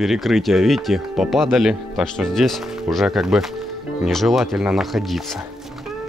Перекрытия, видите, попадали, так что здесь уже как бы нежелательно находиться.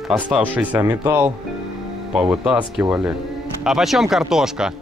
Оставшийся металл повытаскивали. А почем картошка?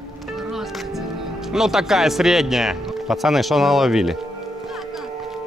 Ну такая средняя. Пацаны, что наловили?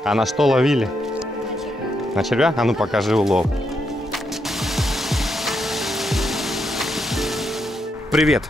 А на что ловили? На червя? А ну покажи улов. Привет!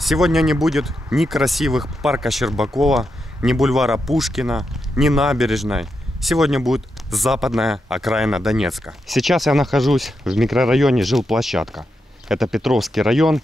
Сегодня не будет ни красивых парка Щербакова, ни бульвара Пушкина, ни набережной. Сегодня будет западная окраина Донецка. Сейчас я нахожусь в микрорайоне Жилплощадка. Это Петровский район,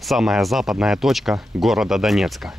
самая западная точка города Донецка.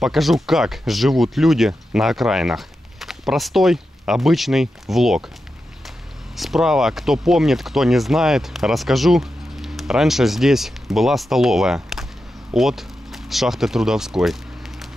Покажу, как живут люди на окраинах. Простой, обычный влог. Справа, кто помнит, кто не знает, расскажу. Раньше здесь была столовая от шахты Трудовской.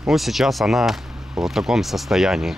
Ну, сейчас она в вот таком состоянии.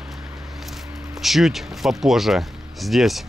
Чуть попозже здесь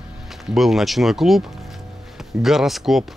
был ночной клуб, гороскоп,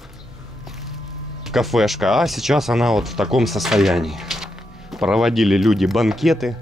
кафешка, а сейчас она вот в таком состоянии. Проводили люди банкеты,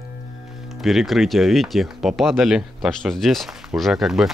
перекрытия, видите, попадали, так что здесь уже как бы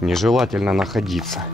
нежелательно находиться.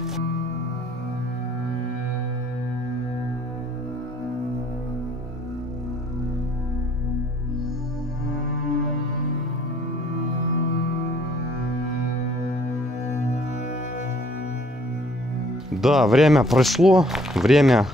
Да, время прошло, время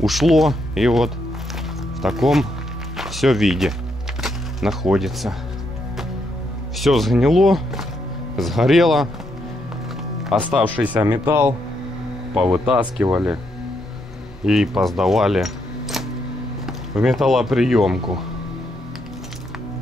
ушло, и вот в таком все виде находится. Все сгнило, сгорело, оставшийся металл повытаскивали и поздавали в металлоприемку.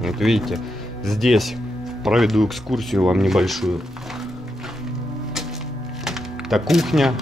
Вот видите, здесь проведу экскурсию вам небольшую. Это кухня,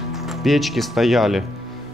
печки стояли,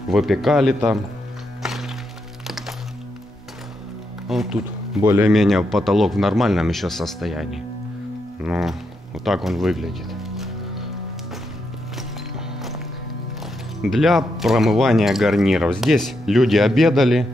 выпекали там. Вот тут более-менее потолок в нормальном еще состоянии. Но вот так он выглядит. Для промывания гарниров. Здесь люди обедали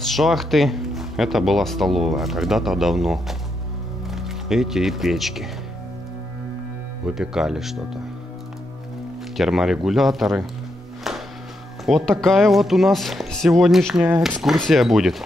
с шахты. Это была столовая когда-то давно. Эти и печки. Выпекали что-то терморегуляторы. Вот такая вот у нас сегодняшняя экскурсия будет.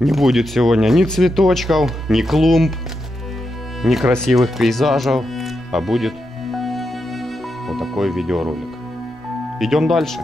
Не будет сегодня ни цветочков, ни клумб, ни красивых пейзажей, а будет вот такой видеоролик. Идем дальше.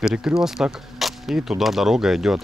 Перекресток. И туда дорога идет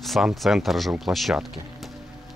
в сам центр жилплощадки.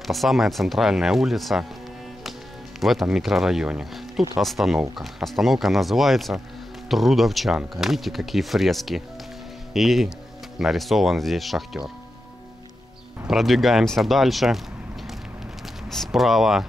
Та самая центральная улица, в этом микрорайоне. Тут остановка. Остановка называется Трудовчанка. Видите, какие фрески. И нарисован здесь шахтер. Продвигаемся дальше. Справа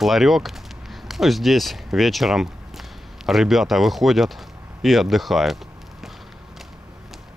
ларек. Ну, здесь вечером ребята выходят и отдыхают.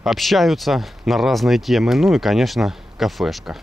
Общаются на разные темы. Ну и, конечно, кафешка.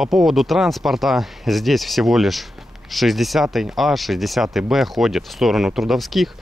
По поводу транспорта, здесь всего лишь 60 А, 60 Б ходит в сторону Трудовских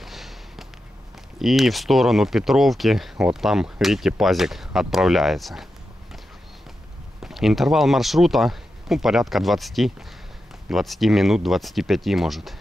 и в сторону Петровки. Вот там, видите, пазик отправляется. Интервал маршрута ну, порядка 20, 20 минут, 25 может.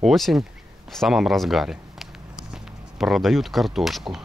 Осень в самом разгаре. Продают картошку.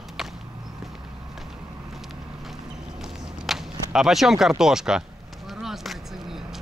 А почем картошка?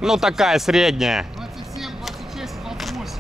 Ну, такая средняя. 27, 26, 28.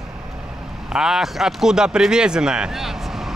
Ах, откуда привезенная?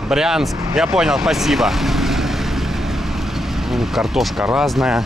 Брянск. Брянск. Я понял, спасибо. Ну, Картошка разная.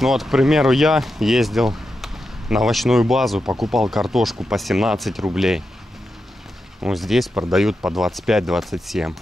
Ну вот, к примеру, я ездил на овощную базу, покупал картошку по 17 рублей. Ну, здесь продают по 25-27.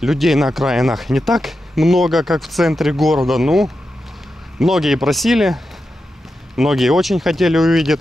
Людей на окраинах не так много, как в центре города. Ну, Многие просили, многие очень хотели увидеть,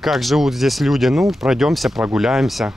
как живут здесь люди. Ну, пройдемся, прогуляемся.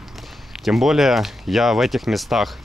Тем более я в этих местах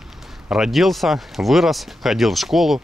родился, вырос, ходил в школу.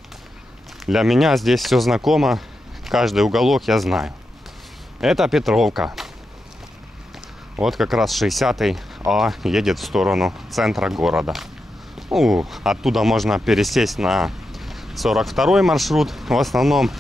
Для меня здесь все знакомо, каждый уголок я знаю. Это Петровка. Вот как раз 60 А едет в сторону центра города. Ну, оттуда можно пересесть на 42 маршрут. В основном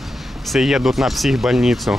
все едут на психбольницу.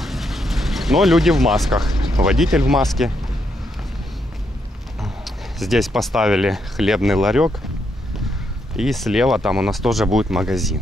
Но люди в масках. Водитель в маске. Здесь поставили хлебный ларек. И слева там у нас тоже будет магазин.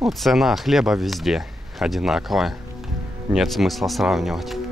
Ну, цена хлеба везде одинаковая. Нет смысла сравнивать.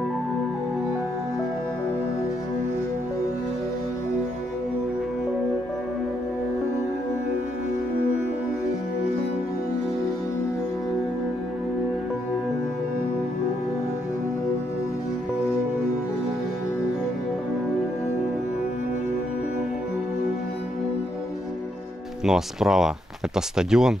Ну а справа это стадион.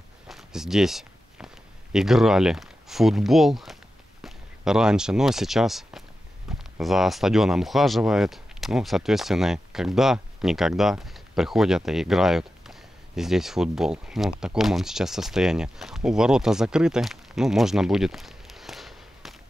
Здесь играли футбол раньше, но сейчас за стадионом ухаживают. Ну, соответственно, когда, никогда приходят и играют здесь футбол. Ну, в таком он сейчас состоянии. У ворота закрыты, ну, можно будет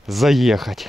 заехать.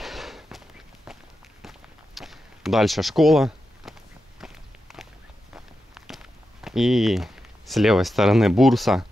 Дальше школа. И с левой стороны бурса,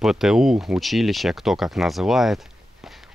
ПТУ, училище, кто как называет,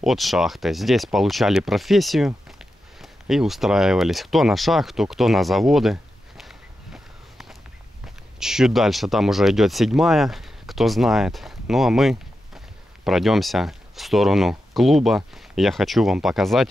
от шахты. Здесь получали профессию и устраивались. Кто на шахту, кто на заводы. Чуть дальше там уже идет седьмая, кто знает. Ну а мы пройдемся в сторону клуба. Я хочу вам показать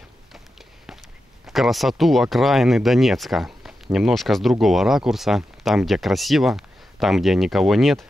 красоту окраины Донецка. Немножко с другого ракурса. Там, где красиво, там, где никого нет.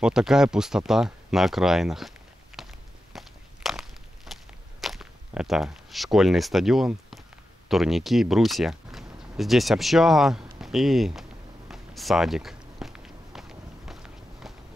Вот такая пустота на окраинах. Это школьный стадион, турники, брусья. Здесь общага и садик.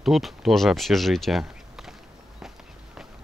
Тут тоже общежитие.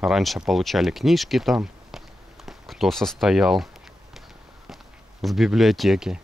Раньше получали книжки там, кто состоял в библиотеке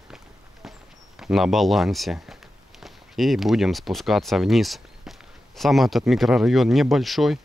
на балансе и будем спускаться вниз. Сам этот микрорайон небольшой.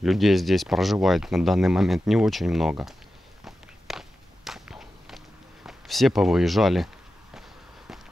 Людей здесь проживает на данный момент не очень много. Все повыезжали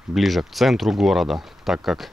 ближе к центру города, так как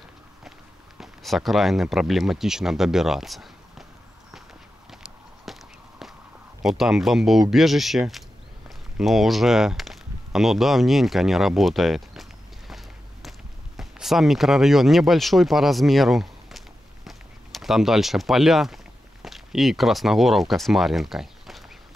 с окраины проблематично добираться. Вот там бомбоубежище, но уже оно давненько не работает. Сам микрорайон небольшой по размеру. Там дальше поля и Красногоровка с Маринкой.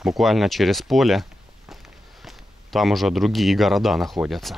Буквально через поле. Там уже другие города находятся.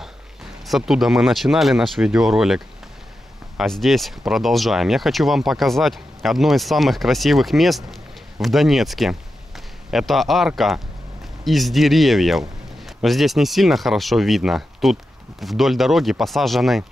С оттуда мы начинали наш видеоролик. А здесь продолжаем. Я хочу вам показать одно из самых красивых мест в Донецке. Это арка из деревьев. Но здесь не сильно хорошо видно. Тут вдоль дороги посажены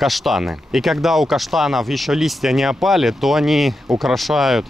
каштаны. И когда у каштанов еще листья не опали, то они украшают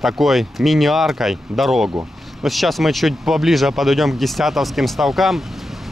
такой мини-аркой дорогу. Но сейчас мы чуть поближе подойдем к десятовским ставкам,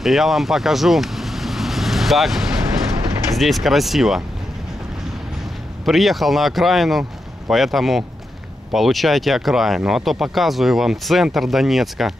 и я вам покажу, как здесь красиво. Приехал на окраину, поэтому получайте окраину. А то показываю вам центр Донецка.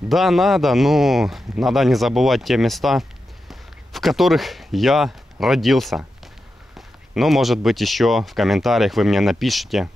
Да, надо, но надо не забывать те места, в которых я родился. Ну, может быть, еще в комментариях вы мне напишите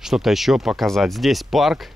что-то еще показать. Здесь парк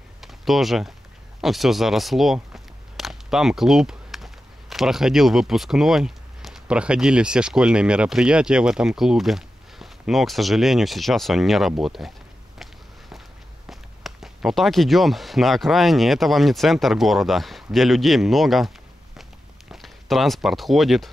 тоже. Ну, все заросло. Там клуб. Проходил выпускной. Проходили все школьные мероприятия в этом клубе. Но, к сожалению, сейчас он не работает. Вот так идем на окраине. Это вам не центр города, где людей много. Транспорт ходит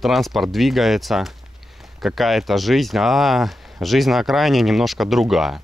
транспорт двигается, какая-то жизнь, а жизнь на окраине немножко другая.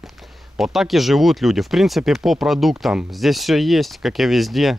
Вот так и живут люди. В принципе, по продуктам здесь все есть, как и везде.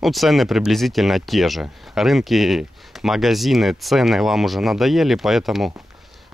Ну, цены приблизительно те же. Рынки, магазины, цены вам уже надоели, поэтому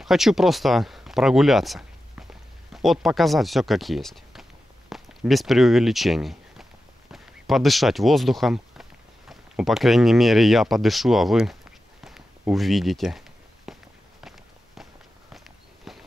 хочу просто прогуляться. Вот показать все как есть. Без преувеличений. Подышать воздухом. Ну, по крайней мере, я подышу, а вы увидите.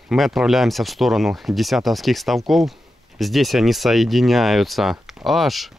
Мы отправляемся в сторону десятовских ставков. Здесь они соединяются аж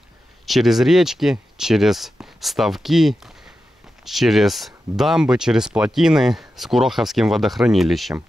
через речки, через ставки, через дамбы, через плотины с Куроховским водохранилищем.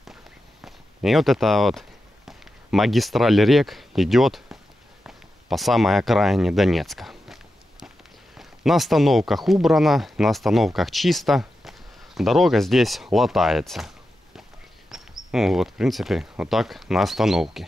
И вот эта вот магистраль рек идет по самой окраине Донецка. На остановках убрано, на остановках чисто. Дорога здесь латается. Ну вот, в принципе, вот так на остановке.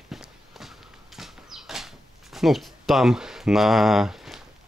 Ну, там на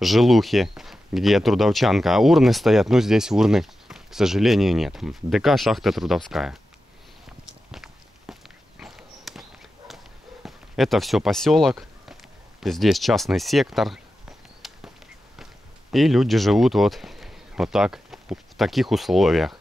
жилухе, где трудовчанка, а урны стоят. Ну, здесь урны, к сожалению, нет. ДК шахта трудовская. Это все поселок. Здесь частный сектор. И люди живут вот, вот так, в таких условиях.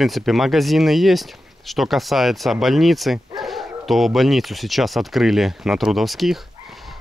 Принципе, магазины есть. Что касается больницы, то больницу сейчас открыли на Трудовских.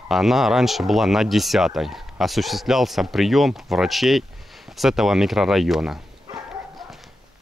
Она раньше была на 10 Осуществлялся прием врачей с этого микрорайона.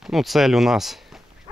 Ну, цель у нас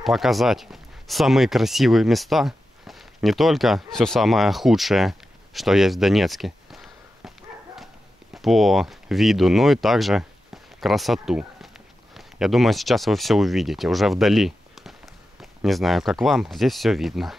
показать самые красивые места. Не только все самое худшее, что есть в Донецке по виду, но и также красоту. Я думаю, сейчас вы все увидите уже вдали. Не знаю, как вам, здесь все видно.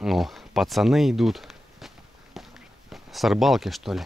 О, пацаны идут. С рыбалки, что ли?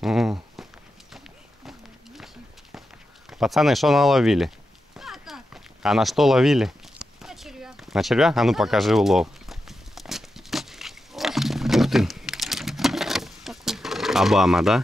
М. Пацаны, что наловили? А на что ловили? На червя. На червя? А ну покажи улов. Ух ты. Обама, да?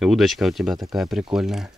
И удочка у тебя такая прикольная.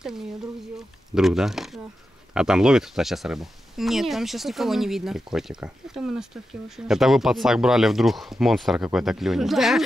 Это мне ее друг сделал. Друг, да? Да. А там ловит кто-то сейчас рыбу? Нет, Нет, там сейчас никого мы. не видно. И котика. Это мы на ставке вышли. Это вы подсак брали, вдруг монстр какой-то клюнет. Да.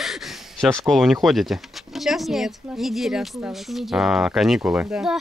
Сейчас в школу не ходите? Сейчас нет. Неделя осталась. А, каникулы. Да. Да.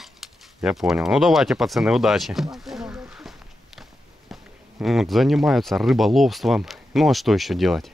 Я понял. Ну давайте, пацаны, удачи. Вот, занимаются рыболовством. Ну а что еще делать?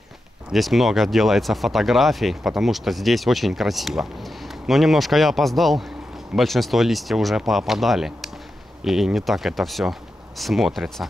Здесь много делается фотографий, потому что здесь очень красиво. Но немножко я опоздал. Большинство листьев уже поопадали. И не так это все смотрится.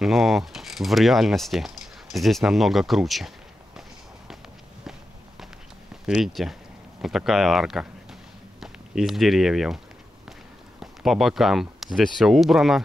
Но в реальности здесь намного круче. Видите? Вот такая арка из деревьев. По бокам здесь все убрано.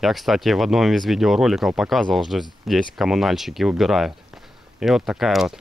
Я, кстати, в одном из видеороликов показывал, что здесь коммунальщики убирают. И вот такая вот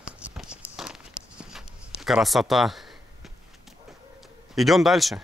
красота. Идем дальше.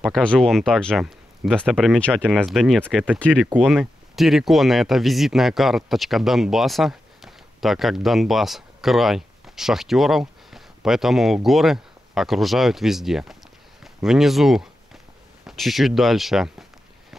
Покажу вам также достопримечательность Донецка. Это терриконы. Терриконы это визитная карточка Донбасса, так как Донбасс край шахтеров, поэтому горы окружают везде. Внизу, чуть-чуть дальше,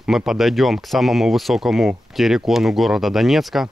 мы подойдем к самому высокому террикону города Донецка.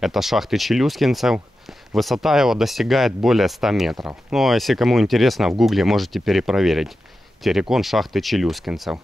Это шахты Челюскинцев. Высота его достигает более 100 метров. Ну, а если кому интересно, в гугле можете перепроверить. Террикон шахты Челюскинцев.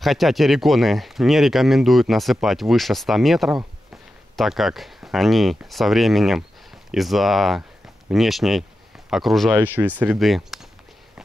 Хотя терриконы не рекомендуют насыпать выше 100 метров, так как они со временем из-за внешней окружающей среды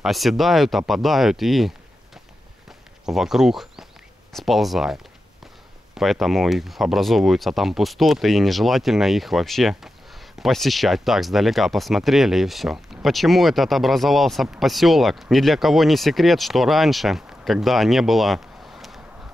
оседают, опадают и вокруг сползают. Поэтому образовываются там пустоты, и нежелательно их вообще посещать. Так, сдалека посмотрели и все. Почему этот образовался поселок? Ни для кого не секрет, что раньше, когда не было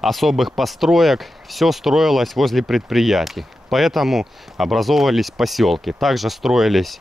особых построек, все строилось возле предприятий. Поэтому образовывались поселки. Также строились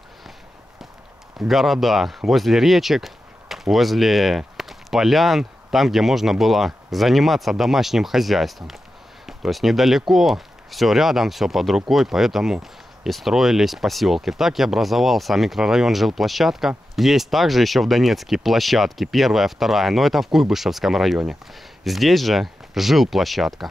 города возле речек, возле полян, там, где можно было заниматься домашним хозяйством. То есть недалеко, все рядом, все под рукой, поэтому и строились поселки. Так и образовался микрорайон жилплощадка. Есть также еще в Донецке площадки, первая, вторая, но это в Куйбышевском районе. Здесь же жилплощадка,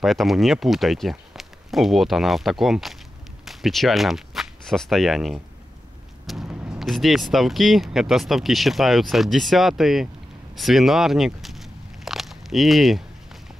поэтому не путайте. Ну вот она в таком печальном состоянии. Здесь ставки, это ставки считаются десятые, свинарник. И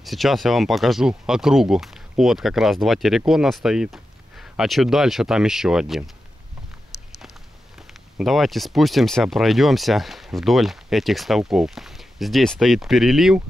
сейчас я вам покажу округу. Вот как раз два террикона стоит. А чуть дальше там еще один. Давайте спустимся, пройдемся вдоль этих ставков. Здесь стоит перелив,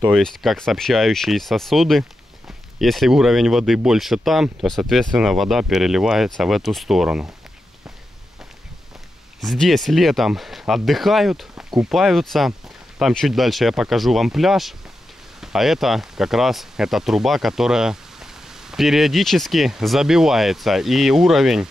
то есть как сообщающие сосуды. Если уровень воды больше там, то соответственно вода переливается в эту сторону. Здесь летом отдыхают, купаются. Там чуть дальше я покажу вам пляж. А это как раз эта труба, которая периодически забивается. И уровень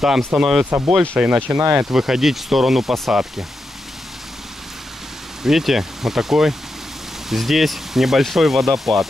там становится больше и начинает выходить в сторону посадки. Видите, вот такой здесь небольшой водопад.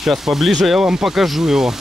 Сейчас поближе я вам покажу его.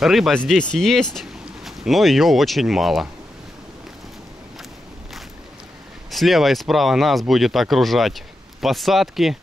Рыба здесь есть, но ее очень мало. Слева и справа нас будет окружать посадки,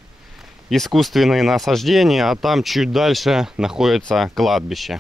искусственные насаждения, а там чуть дальше находится кладбище.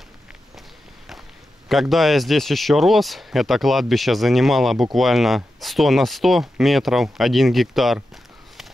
Когда я здесь еще рос, это кладбище занимало буквально 100 на 100 метров, 1 гектар.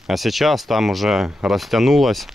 А сейчас там уже растянулось,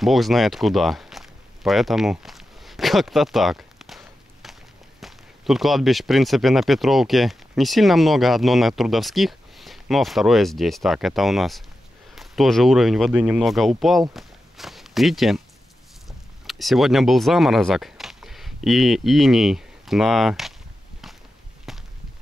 бог знает куда. Поэтому как-то так. Тут кладбищ, в принципе, на Петровке не сильно много. Одно на Трудовских, ну а второе здесь. Так, это у нас тоже уровень воды немного упал. Видите, сегодня был заморозок и иней на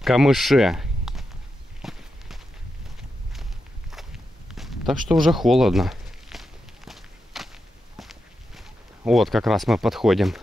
камыше. Так что уже холодно. Вот как раз мы подходим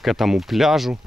к этому пляжу,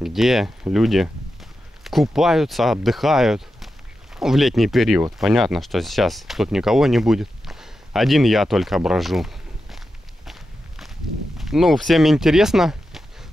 где люди купаются, отдыхают в летний период. Понятно, что сейчас тут никого не будет. Один я только брожу. Ну, всем интересно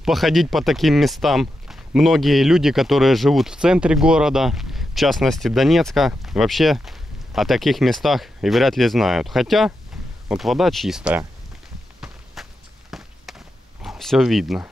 походить по таким местам. Многие люди, которые живут в центре города, в частности Донецка, вообще о таких местах и вряд ли знают. Хотя, вот вода чистая. Все видно.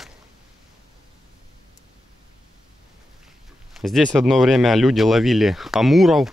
Здесь одно время люди ловили амуров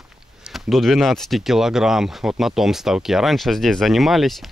до 12 килограмм вот на том ставке. Раньше здесь занимались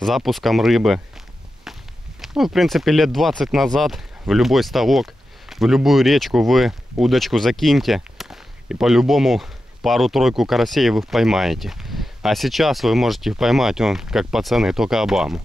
запуском рыбы. Ну, в принципе, лет 20 назад в любой ставок, в любую речку вы удочку закиньте. И по-любому пару-тройку карасей вы поймаете. А сейчас вы можете поймать, он как пацаны, только Обаму.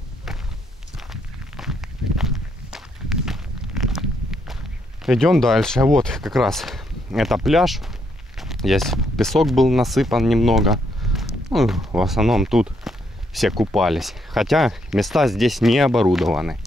Идем дальше. Вот как раз это пляж. Здесь песок был насыпан немного. Ну, в основном тут все купались. Хотя места здесь не оборудованы.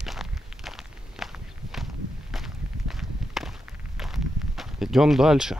Идем дальше.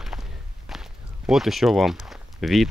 Вот еще вам вид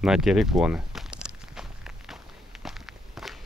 на терриконы.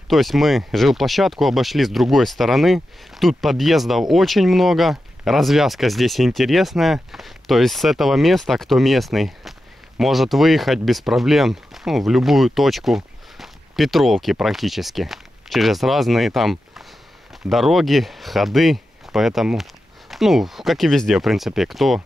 То есть мы жилплощадку обошли с другой стороны. Тут подъездов очень много развязка здесь интересная. То есть с этого места, кто местный, может выехать без проблем ну, в любую точку Петровки практически. Через разные там дороги, ходы. Поэтому, ну, как и везде, в принципе, кто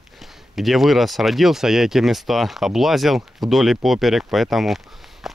где вырос, родился, я эти места облазил вдоль и поперек, поэтому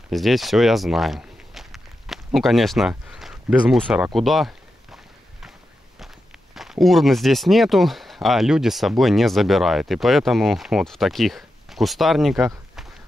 здесь все я знаю. Ну, конечно, без мусора куда, Урн здесь нету, а люди с собой не забирают. И поэтому вот в таких кустарниках,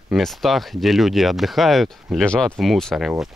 местах, где люди отдыхают, лежат в мусоре. Вот.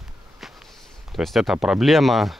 То есть это проблема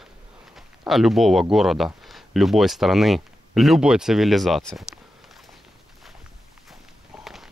а, любого города, любой страны, любой цивилизации.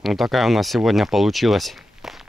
Вот такая у нас сегодня получилась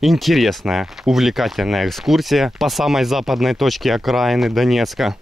интересная, увлекательная экскурсия по самой западной точке окраины Донецка.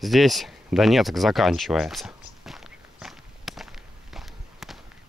Здесь Донецк заканчивается.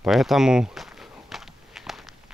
Поэтому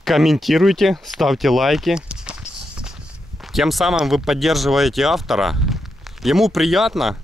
комментируйте, ставьте лайки. Тем самым вы поддерживаете автора. Ему приятно,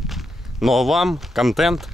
но вам контент.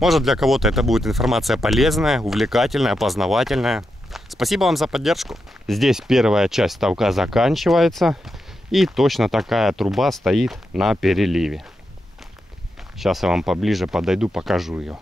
Может для кого-то это будет информация полезная, увлекательная, познавательная. Спасибо вам за поддержку. Здесь первая часть ставка заканчивается. И точно такая труба стоит на переливе. Сейчас я вам поближе подойду, покажу ее.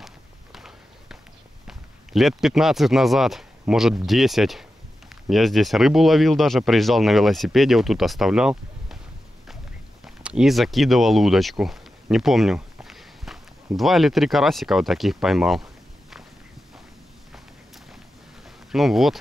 Лет 15 назад может 10. Я здесь рыбу ловил даже, приезжал на велосипеде, вот тут оставлял. И закидывал удочку. Не помню. Два или три карасика вот таких поймал. Ну вот.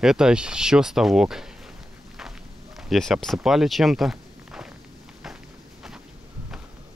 Это еще ставок. Здесь обсыпали чем-то.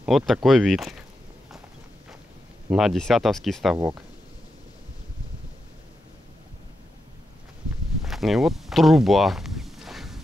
Вот такой вид. На десятовский ставок. И вот труба.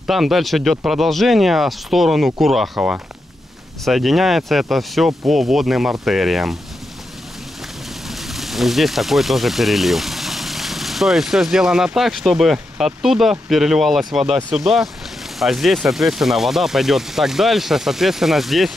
Там дальше идет продолжение в сторону Курахова. Соединяется это все по водным артериям. И здесь такой тоже перелив. То есть все сделано так, чтобы оттуда переливалась вода сюда, а здесь, соответственно, вода пойдет так дальше. Соответственно, здесь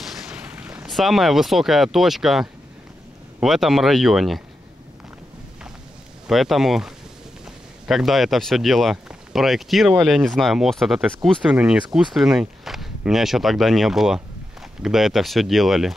самая высокая точка в этом районе. Поэтому, когда это все дело проектировали, я не знаю, мост этот искусственный, не искусственный, меня еще тогда не было, когда это все делали.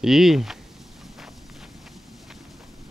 И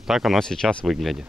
так оно сейчас выглядит.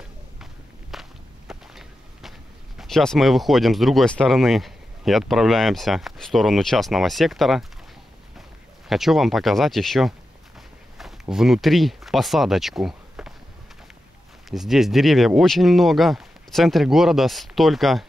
Сейчас мы выходим с другой стороны и отправляемся в сторону частного сектора. Хочу вам показать еще внутри посадочку. Здесь деревьев очень много. В центре города столько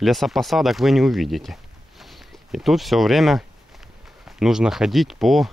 лесопосадок вы не увидите. И тут все время нужно ходить по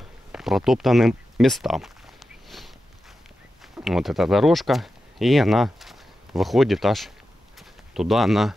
протоптанным местам. Вот эта дорожка. И она выходит аж туда на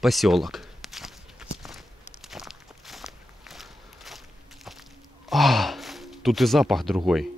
поселок. А, тут и запах другой.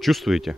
Чувствуете?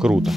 Круто.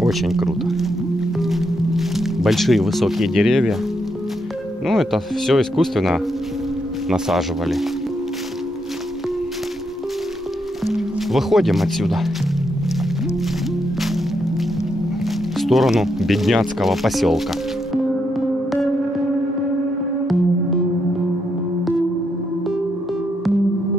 Очень круто. Большие высокие деревья. Ну, это все искусственно насаживали. Выходим отсюда. В сторону бедняцкого поселка.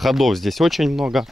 Ходов здесь очень много,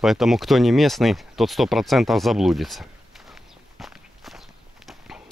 поэтому кто не местный, тот сто процентов заблудится.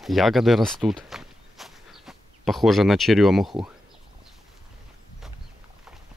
Ягоды растут, похоже на черемуху.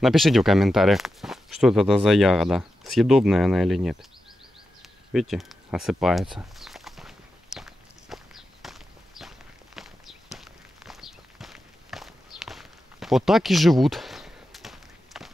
Напишите в комментариях, что это за ягода, съедобная она или нет. Видите, осыпается. Вот так и живут.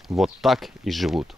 Вот так и живут.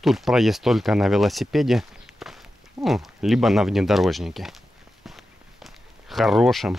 Тут проезд только на велосипеде, ну, либо на внедорожнике. Хорошим,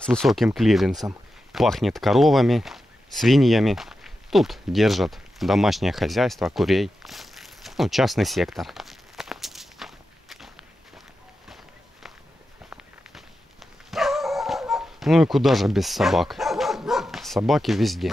с высоким клиренсом. Пахнет коровами, свиньями. Тут держат домашнее хозяйство, курей. Ну, частный сектор. Ну и куда же без собак? Собаки везде.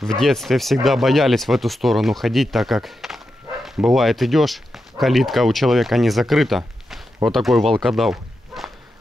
В детстве всегда боялись в эту сторону ходить, так как бывает идешь, калитка у человека не закрыта. Вот такой волкодав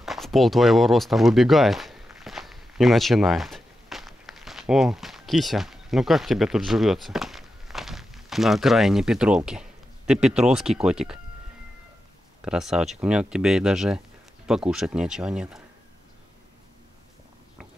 в пол твоего роста выбегает и начинает. О, кися, ну как тебе тут живется? На окраине Петровки. Ты Петровский котик. Красавчик. У меня к тебе и даже покушать нечего нет.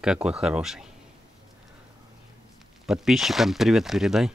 Какой хороший. Подписчикам привет передай.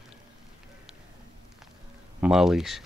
Малыш.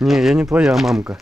Не, я не твоя мамка.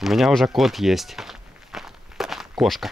У меня уже кот есть. Кошка.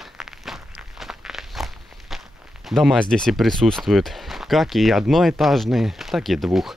Дома здесь и присутствуют. Как и одноэтажные, так и двух.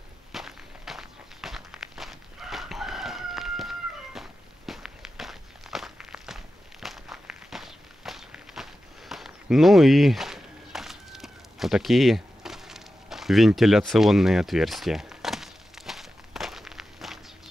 Ну и Вот такие вентиляционные отверстия.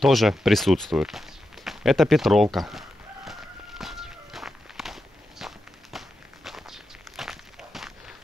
Тоже присутствуют. Это Петровка.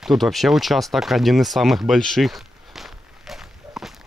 Тут вообще участок один из самых больших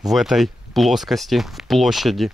в этой плоскости, в площади.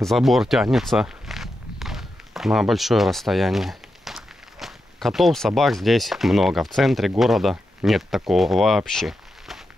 Забор тянется на большое расстояние. Котов, собак здесь много. В центре города нет такого вообще.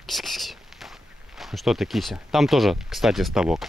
Кись-кись-кись. Ну что ты, кися? Там тоже, кстати, ставок.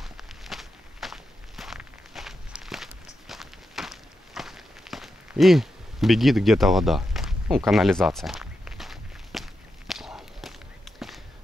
И бегит где-то вода. Ну, канализация.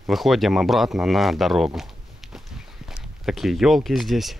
Выходим обратно на дорогу. Такие елки здесь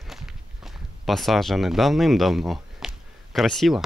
посажены давным-давно. Красиво.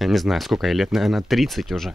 Я не знаю, сколько ей лет, наверное, 30 уже.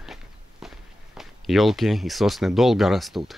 Елки и сосны долго растут.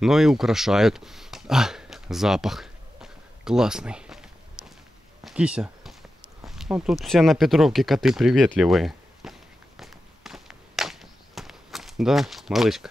Но и украшают. А, запах классный. Кися. Ну, тут все на Петровке коты приветливые. Да, малышка.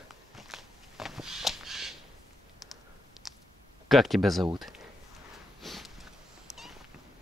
Как тебя зовут?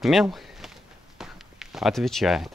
Мяу. Отвечает.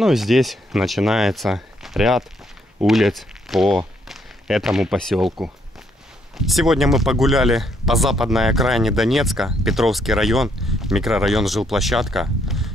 Ну здесь начинается ряд улиц по этому поселку. Сегодня мы погуляли по западной окраине Донецка, Петровский район, микрорайон Жилплощадка.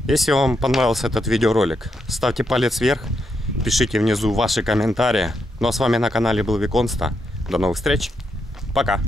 Если вам понравился этот видеоролик, ставьте палец вверх, пишите внизу ваши комментарии. Ну а с вами на канале был Виконста. До новых встреч. Пока.